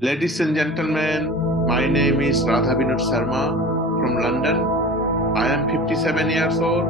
Ladies and gentlemen, my name is Radha Vinod Sharma from London. I am 57 years old.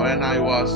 When I was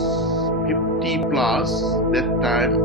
50 plus, that time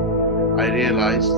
I realized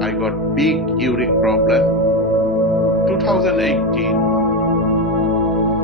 I got big uric problem. 2018,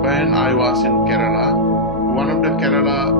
when I was in Kerala, one of the Kerala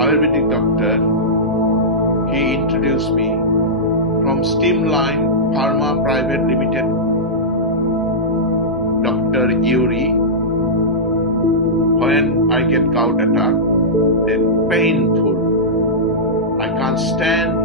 Ayurvedic doctor, he introduced me from Streamline Pharma Private Limited, Dr. Uri. When I get gout attack, they're painful. I can't stand,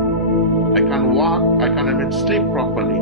I can't walk, I can't even sleep properly.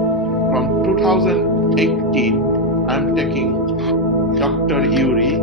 From 2018, I'm taking Dr. Uri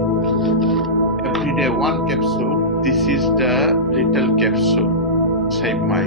every day one capsule. This is the little capsule. Save my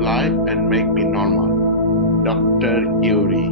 life and make me normal. Dr. Uri.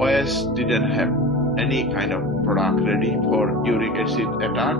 OS didn't have any kind of product ready for uric acid attack,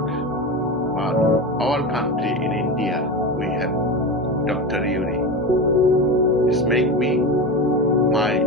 but our country in India, we have Dr. Uri. This make me my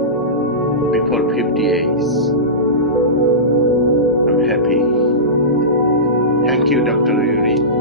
before 50 years. I'm happy. Thank you, Dr. Uri.